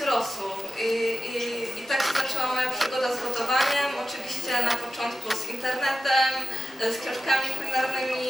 rosół. I, i, I tak się zaczęła moja przygoda z gotowaniem. Oczywiście na początku z internetem, e, z książkami kulinarnymi,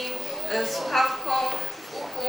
e, słuchawką w uchu.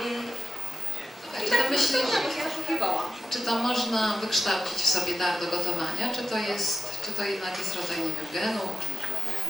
Mm. I czy tak to myślisz, się nasłuchiwałam. czy to można wykształcić w sobie dar do gotowania, czy to jest, czy to jednak jest rodzaj, nie wiem, genu?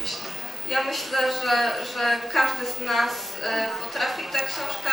Myślę. Ja myślę, że, że każdy z nas e, potrafi ta książka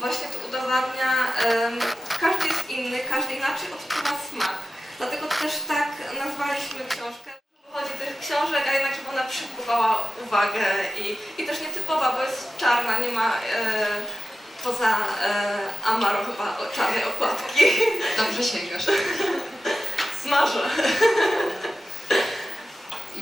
właśnie to udowadnia. każdy jest inny, każdy inaczej odczuwa smak. Dlatego też tak nazwaliśmy książkę. Pochodzi tych książek, a jednak żeby ona przykuwała uwagę i, i też nietypowa, bo jest czarna, nie ma e, poza e, Amaro chyba o czarnej okładki. Dobrze sięgasz. Smażę.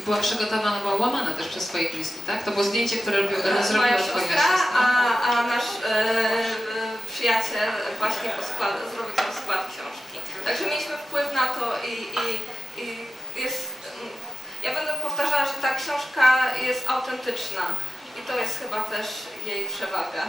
Była przygotowana, była łamana też przez Twoich bliskich, tak? To było zdjęcie, które robił, Moja zrobiła Twoja siostra, a, a nasz e, e, przyjaciel właśnie poskład, zrobił tam skład książki. Także mieliśmy wpływ na to i, i, i jest... Ja będę powtarzała, że ta książka jest autentyczna i to jest chyba też jej przewaga.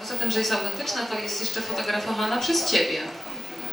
Poza tym, że jest autentyczna, to jest jeszcze fotografowana przez Ciebie.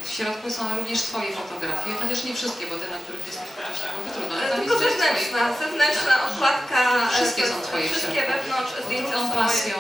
W środku są również Twoje fotografie, chociaż nie wszystkie, bo te, na których jest byłoby trudno. ale E, tam Tylko jest zewnętrzna, zewnętrzna okładka. e, Wszystkie są to- twoje w Wszystkie środku. wewnątrz zdjęcia Drugą są pasją,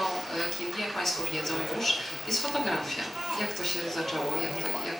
kim nie Państwo wiedzą już, jest fotografia. Jak to się zaczęło? Jak to, jak...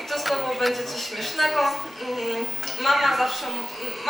I to znowu będzie coś śmiesznego. Mm, Mama zawsze,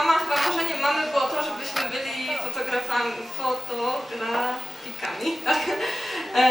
mama chyba marzeniem mamy było to, żebyśmy byli fotografami, fotografikami. Tak? E,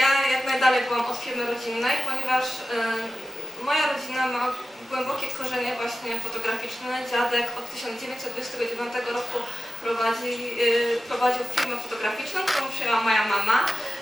ja jak najdalej byłam od firmy rodzinnej, ponieważ e, moja rodzina ma głębokie korzenie właśnie fotograficzne. Dziadek od 1929 roku prowadzi, e, prowadził firmę fotograficzną, którą przyjęła moja mama.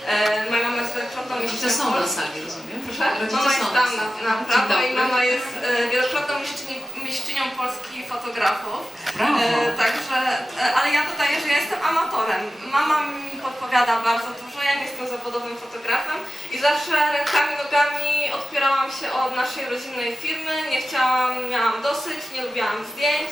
E, Moja mama jest wielokrotną Rodzice są na sali, rozumiem? Proszę? Rodzice Mama są jest tam na, na prawo i mama jest e, wielokrotną mistrzyni, mistrzynią Polski fotografów. Brawo! E, także, e, ale ja dodaję, że ja jestem amatorem. Mama mi podpowiada bardzo dużo, ja nie jestem zawodowym fotografem i zawsze rękami, nogami odpierałam się od naszej rodzinnej firmy. Nie chciałam, miałam dosyć, nie lubiłam zdjęć.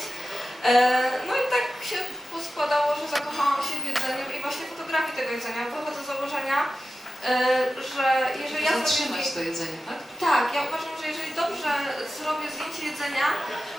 E, no i tak się poskładało, że zakochałam się w jedzeniu i właśnie fotografii tego jedzenia. Wychodzę z założenia, e, że jeżeli ja zrobię... to jedzenie, tak? Tak, ja uważam, że jeżeli dobrze zrobię zdjęcie jedzenia,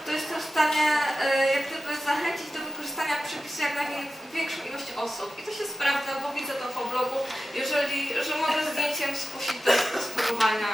to jestem w stanie e, jak gdyby zachęcić do wykorzystania przepisu jak największą ilość osób. I to się sprawdza, bo widzę to po blogu, jeżeli, że mogę zdjęciem skusić do spróbowania.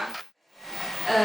E,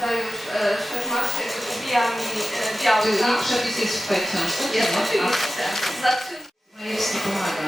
to już e, 16 bijami e, białka. Czyli przepis jest w Twojej książce? Jest oczywiście. Znaczy... No Majewski pomaga.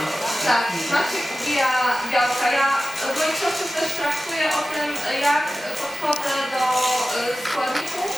Tak, mhm. Maciek bija białka. Ja w moim książce też traktuję o tym, jak podchodzę do e, składników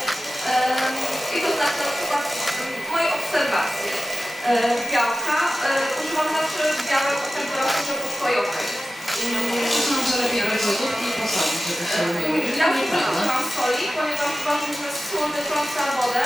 i to znaczy na przykład moje obserwacje e, białka. Używam zawsze białek o temperaturze pokojowej. Przepraszam, że lepiej bez lodówki i posoli, żeby się Ja nie używam soli, ponieważ wytrąca wodę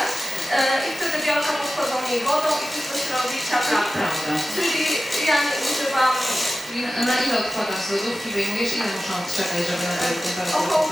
e, i wtedy białka podchodzą mi wodą i wszystko się robi ciapla. Prawda. Czyli ja nie używam na ile odkładasz z lodówki, wyjmujesz, ile muszą odczekać, żeby nabrać temperatury Około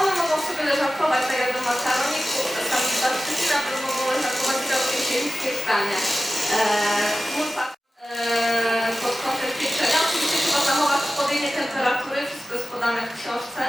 One mogą sobie leżakować tak jak do makaroników, czasami dla przecina, to mogą leżakować w całej ziemskiej stanie. Eee, mój eee, pod kątem pieczenia. Oczywiście trzeba zachować odpowiednie temperatury, wszystko jest podane w książce.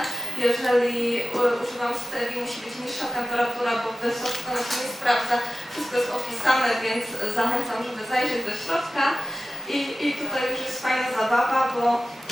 Jeżeli stevii, musi być niższa temperatura, bo wysoka ona się nie sprawdza. Wszystko jest opisane, więc zachęcam, żeby zajrzeć do środka. I, I tutaj już jest fajna zabawa, bo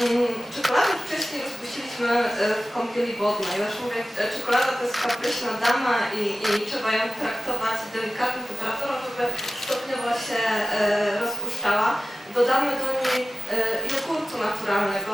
mm, czekoladę wcześniej rozpuściliśmy e, w kąpieli wodnej. Zresztą mówię, e, czekolada to jest kapryśna dama i, i trzeba ją traktować delikatną temperaturą, żeby stopniowo się e, rozpuszczała. Dodamy do niej e, jogurtu naturalnego.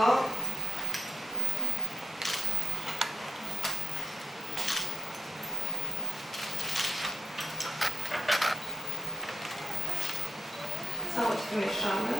Całość wymieszamy.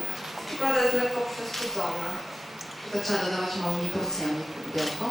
Czekolada jest lekko przestudzona. To trzeba dodawać małymi porcjami białko.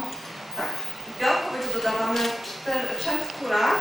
Tak. Białko będzie dodawane w czter, trzech turach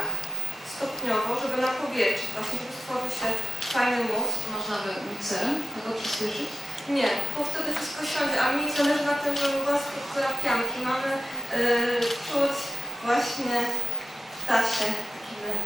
stopniowo, żeby napowietrzyć, właśnie żeby stworzył się fajny mus. Można by mikserem tego przyspieszyć? Nie, bo wtedy wszystko siądzie, a mi zależy na tym, żeby była struktura pianki. Mamy yy, czuć właśnie w tasie taki lek.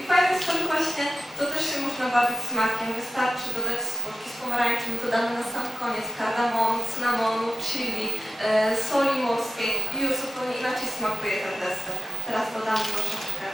I fajne jest to, że właśnie to też się można bawić smakiem. Wystarczy dodać spożki z pomarańczem, dodamy na sam koniec kardamonu, cynamonu, chili, e, soli morskiej i już zupełnie inaczej smakuje ten deser. Teraz dodam troszeczkę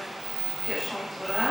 pierwszą turę.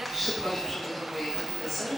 Jak szybko się przygotowuje taki deser?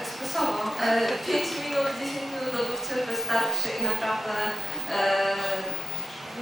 Ekspresowo. E, 5 minut, 10 minut do dówcy wystarczy i naprawdę e,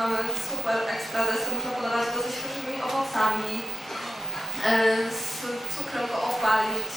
mamy super ekstra deser. Można podawać go ze świeżymi owocami, z cukrem go opalić,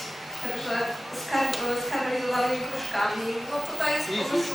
także z, kar z karamelizowanymi gruszkami. No tutaj jest I po prostu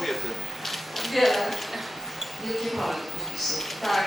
wiele. Wielkie do podpisu. Tak,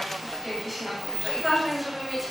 jakieś się nam kurczę. I ważne jest, żeby mieć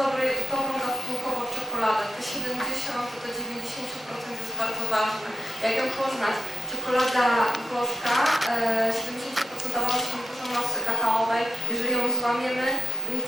dobry, dobrą gatunkową czekoladę. Te 70 do 90% jest bardzo ważne. Jak ją poznać? Czekolada gorzka, e, 70% właśnie dużo masy kakaowej. Jeżeli ją złamiemy,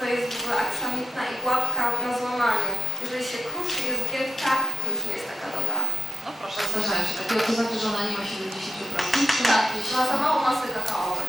to jest w ogóle aksamitna i łapka na złamaniu. Jeżeli się kruszy, jest giętka, to już nie jest taka dobra. No proszę, zdarzają się takiego, to znaczy, że ona nie ma 70%? czy Tak, ma za mało masy kakaowej.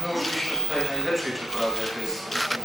My użyliśmy tutaj najlepszej czekolady, jaka jest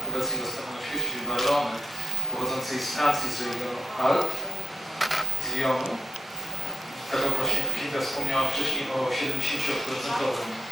obecnie dostępna na świecie, czyli Barrony, pochodzącej z Francji, z regionu Alp, z Lyonu. Tak jak właśnie Kinga wspomniała wcześniej o 70%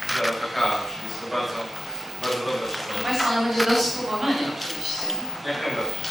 udziale kakao, czyli jest to bardzo dobra Proszę czekolada. Państwa, ona będzie do spróbowania oczywiście. Jak najbardziej.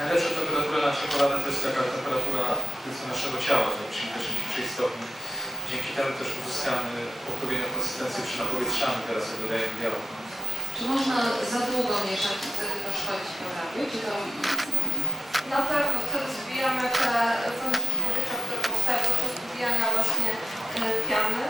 Najlepsza temperatura na czekoladę to jest taka temperatura naszego ciała, to 86 stopni. Dzięki temu też uzyskamy odpowiednią konsystencję przy napowietrzaniu, teraz jak dodajemy białko. Czy można za długo mieszać i wtedy to szkodzić potrafi? Czy to... Na pewno wtedy zbijamy te wątki powietrza, które powstają podczas zbijania właśnie e, piany.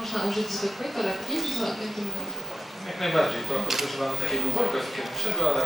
Można użyć zwykłej torebki, czy z odpiętym Jak najbardziej, to akurat używamy takiego worka cukierniczego, ale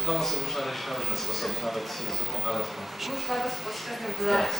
w domu sobie można znaleźć na różne sposoby, nawet z zwykłą nalewką. Można bezpośrednio wleć.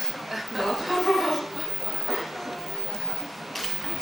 No.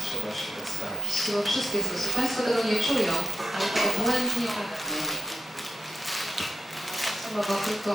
Trzeba się tak starać. Siło wszystkie zmysły. Państwo tego nie czują, ale to obłędnie pachnie. Mogą tylko...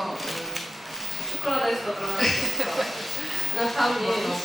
Czekolada jest dobra na wszystko. Na pamięć.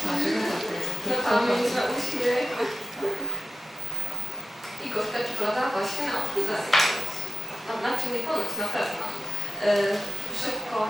Na pamięć, na uśmiech. I gorzka czekolada właśnie na odchudzanie. No, znaczy nie ponoć, na pewno. E, szybko.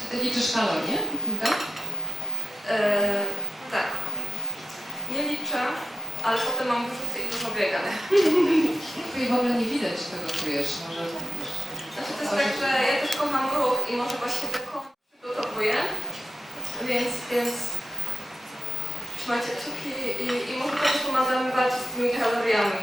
Czy ty liczysz kalorie? Kinga? E, tak. Nie liczę, ale potem mam wyrzuty i dużo biegam. Tutaj w ogóle nie widać, tego czujesz. Może... Znaczy to jest tak, że ja też kocham ruch i może właśnie taką przygotowuję, więc, więc trzymajcie kciuki i, i może też pomagamy walczyć z tymi kaloriami.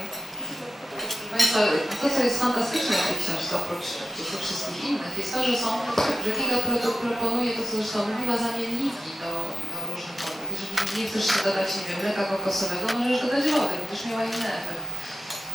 Państwa, to co jest fantastyczne w tej książce, oprócz tych wszystkich innych, jest to, że są, że pro- proponuje to, co zresztą mówiła, zamienniki do, do różnych produktów. Jeżeli nie chcesz dodać, nie wiem, mleka kokosowego, możesz dodać wody, będziesz miała inny efekt.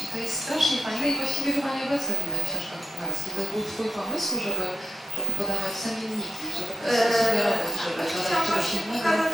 I to jest strasznie fajne i właściwie chyba nieobecne w innych książkach kucharskich. To był Twój pomysł, żeby, żeby podawać zamienniki, żeby to Eee, sugerować, żeby dodać czegoś innego. pokazać,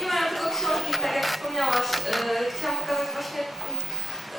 nie mają tylko książki, tak jak wspomniałaś, e, chciałam pokazać właśnie,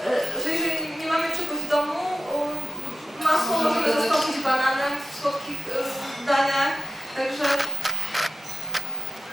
e, że jeżeli nie mamy czegoś w domu, e, masło Możemy możemy dodać- zastąpić bananem w słodkich e, daniach, także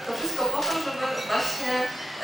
to wszystko po to, żeby właśnie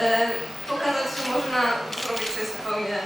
e, pokazać, że można zrobić coś zupełnie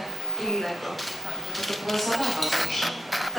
innego. Tak, żeby to była zabawa zawsze.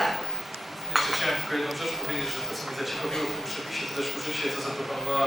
Tak. Jeszcze chciałem tylko jedną rzecz powiedzieć, że to co mnie zaciekawiło w tym przepisie, to też użycie, co zaproponowała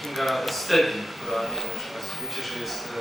Kinga Steli, która nie wiem czy Państwo wiecie, że jest, e,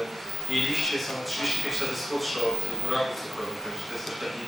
jej liście są 35 razy słodsze od buraków cukrowych, także to jest też taki,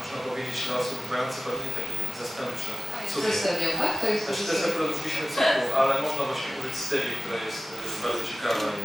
można powiedzieć, dla osób dbających o nie taki zastępczy Ze cukier. serią, tak? To jest Znaczy to jest akurat użyliśmy cukru, ale można właśnie użyć steli, która jest e, bardzo ciekawa i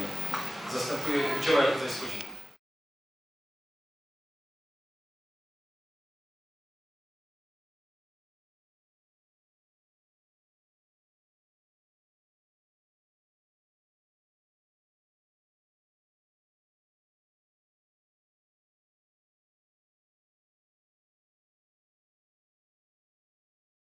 zastępuje, działa jako zajsłodzina.